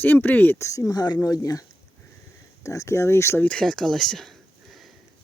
Всім привіт, всім гарного дня. Так, я вийшла, відхекалася.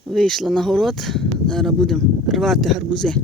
Вийшла на город. Зараз будемо рвати гарбузи.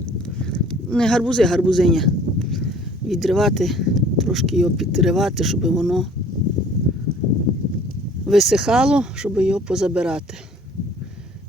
Не гарбузи, гарбузиня. Відривати, трошки його підривати, щоб воно висихало, щоб його позабирати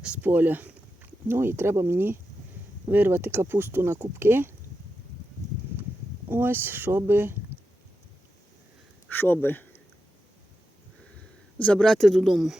з поля. Ну і треба мені вирвати капусту на кубки. Ось, щоби щоби забрати додому.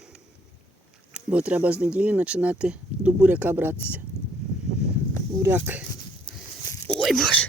Бо треба з неділі починати до буряка братися. Буряк. Ой боже.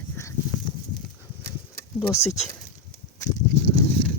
Досить.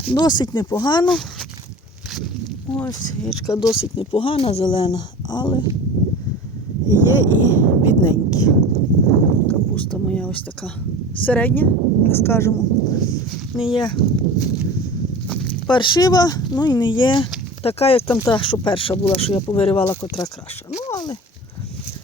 Досить непогано. Ось, гічка досить непогана, зелена, але є і бідненькі. Капуста моя ось така середня, як скажемо. Не є паршива, ну і не є така, як там та, що перша була, що я повиривала, котра краша. Ну, але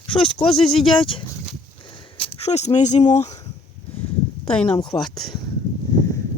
щось кози з'їдять, щось ми з'їмо, та й нам хватить.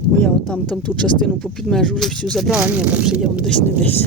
Бо я отам там ту частину по підмежу вже всю забрала, ні, там ще є десь не десь.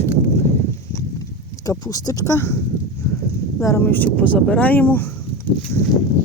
Капусточка. Зараз ми всю позабираємо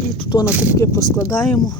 і тут на кубки поскладаємо.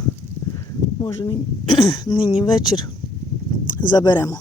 Може нині вечір заберемо.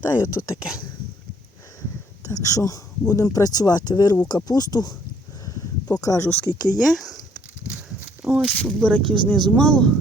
Та й ото таке. Так що будемо працювати. Вирву капусту, покажу скільки є. Ось тут бараків знизу мало.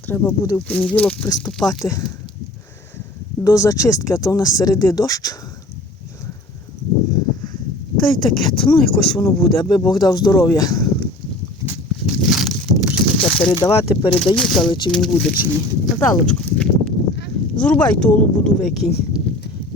Треба буде в понеділок приступати до зачистки, а то в нас середи дощ. Та й таке, то ну якось воно буде, аби Бог дав здоров'я. Передавати, передають, але чи він буде, чи ні. Наталочко, зрубай ту лобуду викинь.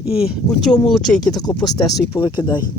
І у ті молочейки тако постесуй повикидай.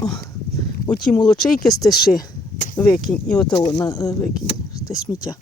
О, у ті молочейки стиши викинь і ото на е, викинь те сміття.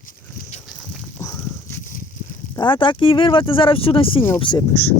Та так її вирвати зараз всю насіння обсипеш.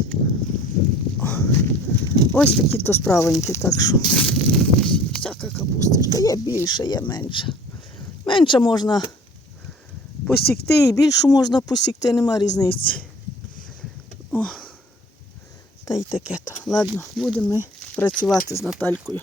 О. Ось такі то справенькі, так що всяка капусточка є більше, є менша. Менша можна посікти і більшу можна посікти, нема різниці. О, та й таке то. Ладно, будемо ми працювати з Наталькою.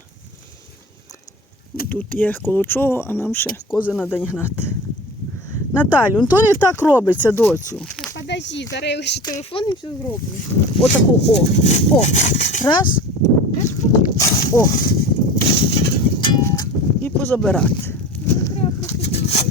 Тут є коло чого, а нам ще кози день гнати. Наталю, ну то не так робиться, доцю. Подожди, зараз я лише телефон і все зроблю. Отаку, о, о. Раз, о. І позабирати. Ну, треба просто більше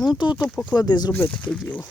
Ну то, то поклади, зроби таке діло.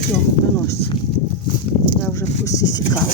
Все, винось. Я вже посісікала.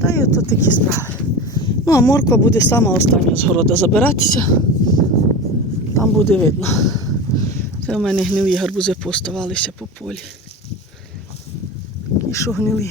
Та й ото такі справи. Ну, а морква буде сама остання з города забиратися. Там буде видно. Це в мене гнилі гарбузи поставалися по полі. І що гнилі?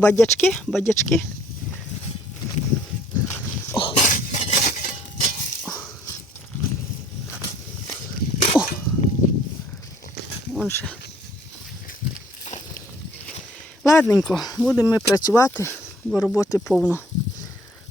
Бадячки, бадячки. О. О. Вон ще. Ладненько, будемо ми працювати, бо роботи повно.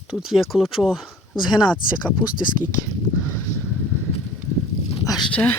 Тут є коло чого згинатися капусти скільки. А ще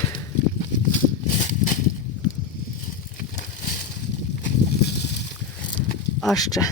а ще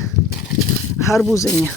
гарбузиня.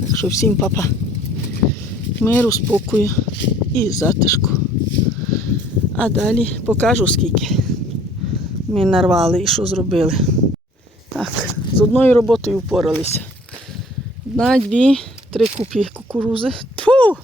Так що всім папа. Миру, спокою і затишку. А далі покажу скільки ми нарвали і що зробили. Так, з одною роботою впоралися. Одна, дві, три купі кукурузи. Тьфу!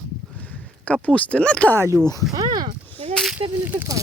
Капусти. Наталю. А, я навіть тебе не тикаю.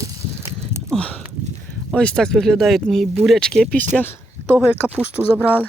Ось так виглядають мої бурячки після того, як капусту забрали.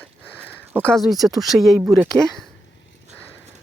Оказується, тут ще є і буряки.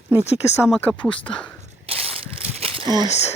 Не тільки сама капуста. Ось.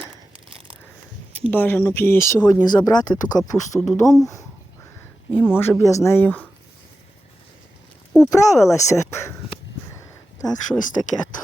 Бажано б її сьогодні забрати, ту капусту додому. І може б я з нею управилася б. Так що ось таке то.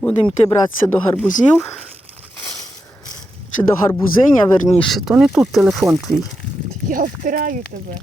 Будемо йти братися до гарбузів. чи до гарбузиня верніше, то не тут телефон твій. Я обтираю тебе.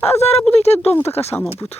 А зараз буду йти додому, така сама буду.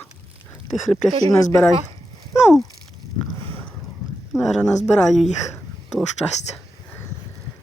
Тих хрипляхів назбираю. Ну, зараз назбираю їх, того щастя.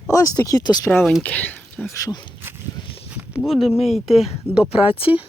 Ось такі то справоньки. Так що будемо йти до праці.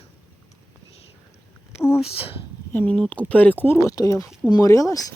Ось, я минутку перекурю, а то я уморилася,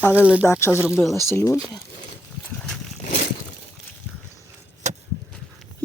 але ледача зробилася люди.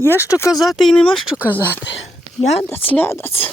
Є що казати і нема що казати. Ядац, лядац.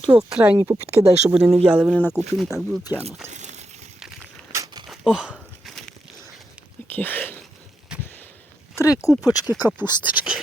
То крайні попідкидай, щоб вони не в'яли, вони на купі не так будуть п'янути. О! Таких три купочки капусточки.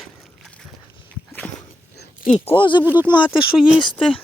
І кози будуть мати, що їсти.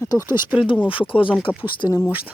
А то хтось придумав, що козам капусти не можна.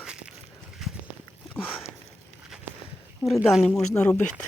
Вреда не можна робити.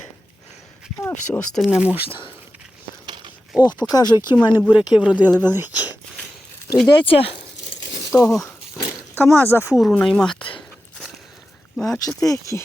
А все остальне можна. О, покажу, які в мене буряки вродили великі. Прийдеться того КАМАЗа фуру наймати. Бачите, які?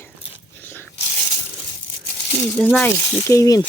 Не знаю, який він.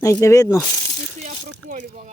Навіть не видно. Що я прополювала.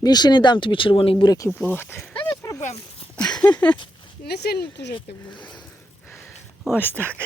Більше не дам тобі червоних буряків полоти. Та без проблем. Не сильно тужити буду. Ось так.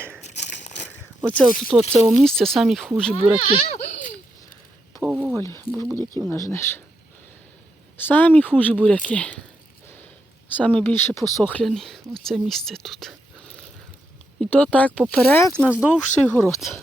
Оце отут оце місце самі хужі буряки. Поволі, бо ж будь-яків нажнеш. Самі хужі буряки. Саме більше посохляні. Оце місце тут. І то так поперек наздовж цей город.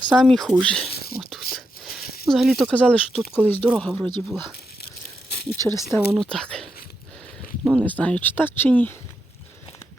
Самі хужі. Отут. Взагалі то казали, що тут колись дорога вроді була. І через те воно так. Ну не знаю, чи так, чи ні.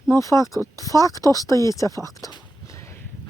Ну, факт, факт остається фактом.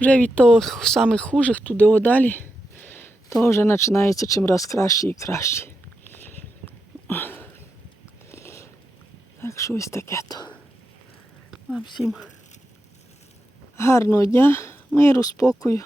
Вже від того самих хужих туди одалі, то вже починається чим раз краще і краще. Так що ось таке то. Вам всім гарного дня, миру, спокою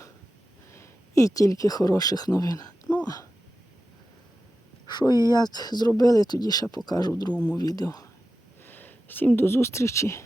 і тільки хороших новин. Ну, а що і як зробили, тоді ще покажу в другому відео. Всім до зустрічі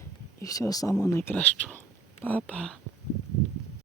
і всього самого найкращого. Па-па.